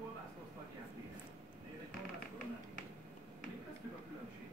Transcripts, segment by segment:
kolbászt osztatják ki. Én egy kolbász koronát igyek. Mi köztük a különbség?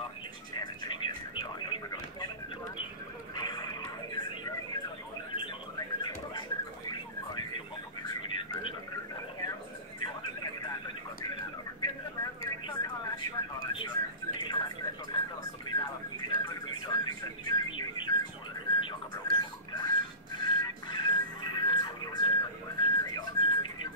Damaging damage.